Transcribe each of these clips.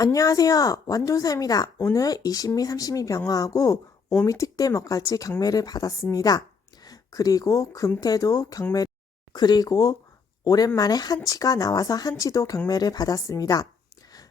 안녕하세요. 완전사입니다. 오늘 20미 30미 병화하고 5미 특대 먹갈치 경매를 받았습니다. 그리고 금태도 경매, 그리고 오랜만에 한치가 나와서 한치도 경매를 받았습니다.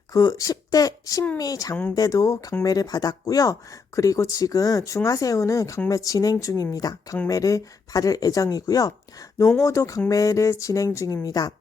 그 10대, 10미 장대도 경매를 받았고요. 그리고 지금 중화새우는 경매 진행 중입니다. 경매를 받을 예정이고요. 농어도 경매를 진행 중입니다.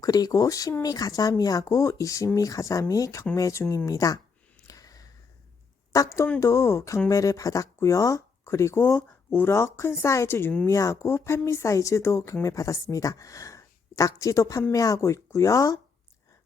그리고 신미 가자미하고 이신미 가자미 경매 중입니다. 딱돔도 경매를 받았고요. 그리고 우럭 큰 사이즈 6미하고 8미 사이즈도 경매 받았습니다. 낙지도 판매하고 있고요.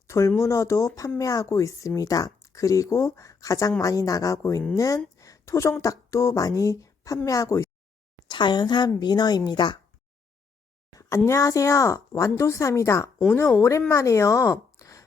돌문어도 판매하고 있습니다. 그리고 가장 많이 나가고 있는 토종닭도 많이 판매하고 있습니다. 자연산 민어입니다. 안녕하세요. 완도삼이다. 오늘 오랜만에요.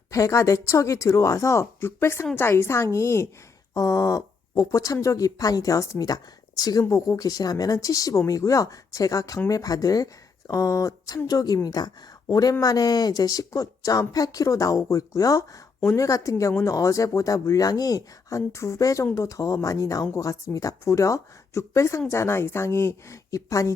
배가 4척이 들어와서 600상자 이상이 어, 목포 참조기 입판이 되었습니다. 지금 보고 계시라면 75미고요. 제가 경매 받을 어, 참조기입니다. 오랜만에 이제 19.8kg 나오고 있고요. 오늘 같은 경우는 어제보다 물량이 한 두 배 정도 더 많이 나온 것 같습니다. 무려 600상자나 이상이 입판이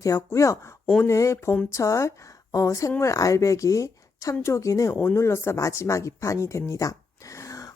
되었고요. 오늘 봄철 어, 생물 알배기 참조기는 오늘로서 마지막 입판이 됩니다.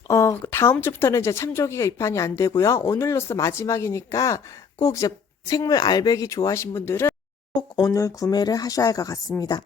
어, 다음 주부터는 이제 참조기가 입판이 안 되고요. 오늘로서 마지막이니까 꼭 이제 생물 알배기 좋아하신 분들은 꼭 오늘 구매를 하셔야 할 것 같습니다.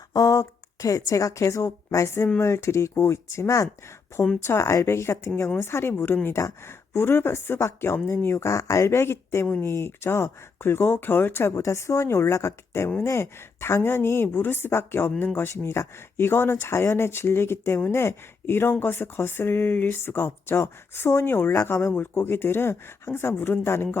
어, 게- 제가 계속 말씀을 드리고 있지만 봄철 알배기 같은 경우는 살이 무릅니다. 무를 수밖에 없는 이유가 알배기 때문이죠. 그리고 겨울철보다 수온이 올라갔기 때문에 당연히 무를 수밖에 없는 것입니다. 이거는 자연의 진리이기 때문에 이런 것을 거슬릴 수가 없죠. 수온이 올라가면 물고기들은 항상 무른다는 거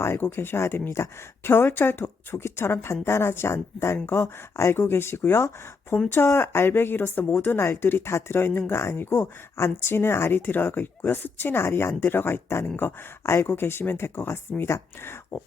알고 계셔야 됩니다. 겨울철 도- 조기처럼 단단하지 않다는 거 알고 계시고요. 봄철 알배기로서 모든 알들이 다 들어있는 거 아니고 암치는 알이 들어가 있고요. 수치는 알이 안 들어가 있다는 거 알고 계시면 될 것 같습니다. 어,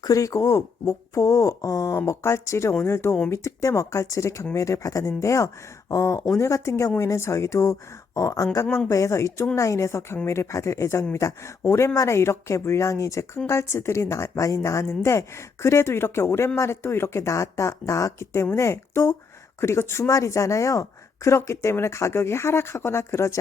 그리고 목포 어, 먹갈치를 오늘도 오미 특대 먹갈치를 경매를 받았는데요. 어, 오늘 같은 경우에는 저희도 어, 안강망배에서 이쪽 라인에서 경매를 받을 예정입니다. 오랜만에 이렇게 물량이 이제 큰 갈치들이 나- 많이 나왔는데 그래도 이렇게 오랜만에 또 이렇게 나왔다 나왔기 때문에 또 그리고 주말이잖아요. 그렇기 때문에 가격이 하락하거나 그러지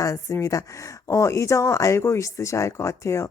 않습니다. 어, 이 점 알고 있으셔야 할 것 같아요.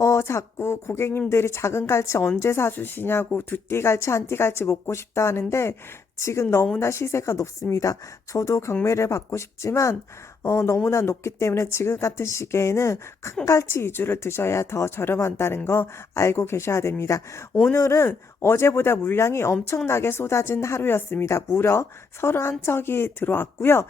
어, 자꾸 고객님들이 작은 갈치 언제 사주시냐고 두 띠 갈치, 한 띠 갈치 먹고 싶다 하는데 지금 너무나 시세가 높습니다. 저도 경매를 받고 싶지만 어, 너무나 높기 때문에 지금 같은 시기에는 큰 갈치 위주를 드셔야 더 저렴한다는 거 알고 계셔야 됩니다. 오늘은 어제보다 물량이 엄청나게 쏟아진 하루였습니다. 무려 31척이 들어왔고요.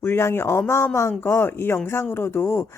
물량이 어마어마한 거 이 영상으로도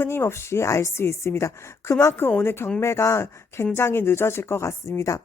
끊임없이 알 수 있습니다. 그만큼 오늘 경매가 굉장히 늦어질 것 같습니다.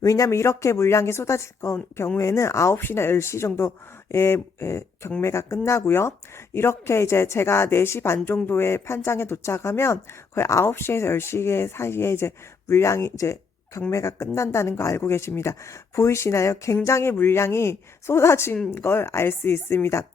왜냐하면 이렇게 물량이 쏟아질 건- 경우에는 9시나 10시 정도에 에, 경매가 끝나고요. 이렇게 이제 제가 4시 반 정도에 판장에 도착하면 거의 9시에서 10시 사이에 이제 물량이 이제 경매가 끝난다는 거 알고 계십니다. 보이시나요? 굉장히 물량이 쏟아진 걸 알 수 있습니다.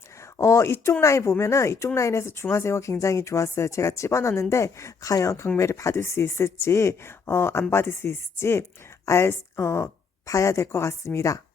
어, 이쪽 라인 보면은 이쪽 라인에서 중화새우가 굉장히 좋았어요. 제가 집어넣었는데 과연 경매를 받을 수 있을지, 어, 안 받을 수 있을지 알, 어, 봐야 될 것 같습니다.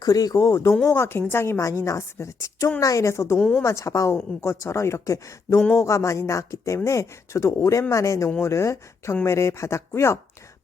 그리고 농어가 굉장히 많이 나왔습니다. 뒤쪽 라인에서 농어만 잡아온 것처럼 이렇게 농어가 많이 나왔기 때문에 저도 오랜만에 농어를 경매를 받았고요.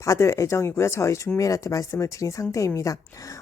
받을 예정이고요. 저희 중매인한테 말씀을 드린 상태입니다.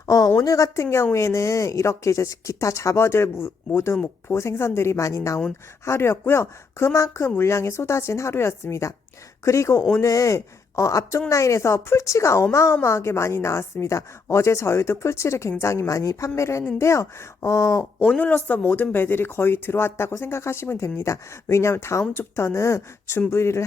어, 오늘 같은 경우에는 이렇게 이제 기타 잡어들 무- 모든 목포 생선들이 많이 나온 하루였고요. 그만큼 물량이 쏟아진 하루였습니다. 그리고 오늘 어, 앞쪽 라인에서 풀치가 어마어마하게 많이 나왔습니다. 어제 저희도 풀치를 굉장히 많이 판매를 했는데요. 어, 오늘로써 모든 배들이 거의 들어왔다고 생각하시면 됩니다. 왜냐하면 다음 주부터는 준비를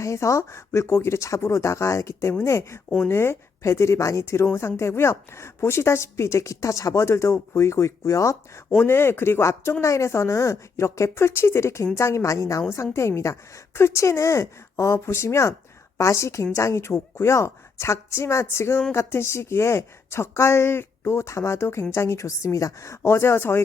해서 물고기를 잡으러 나가기 때문에 오늘 배들이 많이 들어온 상태고요. 보시다시피 이제 기타 잡어들도 보이고 있고요. 오늘 그리고 앞쪽 라인에서는 이렇게 풀치들이 굉장히 많이 나온 상태입니다. 풀치는 어, 보시면 맛이 굉장히 좋고요. 작지만 지금 같은 시기에 젓갈 로 담아도 굉장히 좋습니다. 어제 저희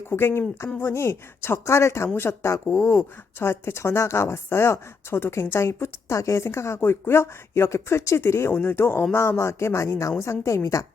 고객님 한 분이 젓갈을 담으셨다고 저한테 전화가 왔어요. 저도 굉장히 뿌듯하게 생각하고 있고요. 이렇게 풀치들이 오늘도 어마어마하게 많이 나온 상태입니다.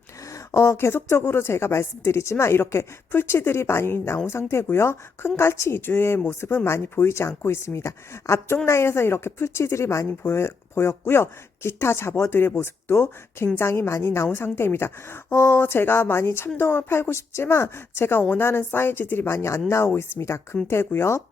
어, 계속적으로 제가 말씀드리지만 이렇게 풀치들이 많이 나온 상태고요. 큰 갈치 위주의 모습은 많이 보이지 않고 있습니다. 앞쪽 라인에서 이렇게 풀치들이 많이 보여, 보였고요. 기타 잡어들의 모습도 굉장히 많이 나온 상태입니다. 어, 제가 많이 참돔을 팔고 싶지만 제가 원하는 사이즈들이 많이 안 나오고 있습니다. 금태고요.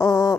어,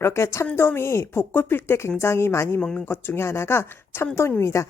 이렇게 참돔이 벚꽃 필 때 굉장히 많이 먹는 것 중에 하나가 참돔입니다.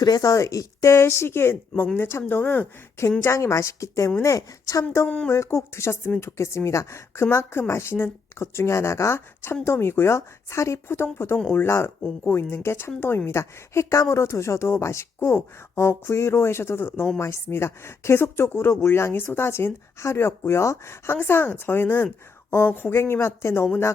그래서 이때 시기에 먹는 참돔은 굉장히 맛있기 때문에 참돔을 꼭 드셨으면 좋겠습니다. 그만큼 맛있는 것 중에 하나가 참돔이고요. 살이 포동포동 올라오고 있는 게 참돔입니다. 횟감으로 드셔도 맛있고 어, 구이로 하셔도 너무 맛있습니다. 계속적으로 물량이 쏟아진 하루였고요. 항상 저희는 어, 고객님한테 너무나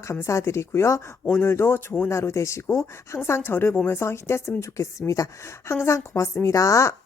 감사드리고요. 오늘도 좋은 하루 되시고 항상 저를 보면서 힘냈으면 좋겠습니다. 항상 고맙습니다.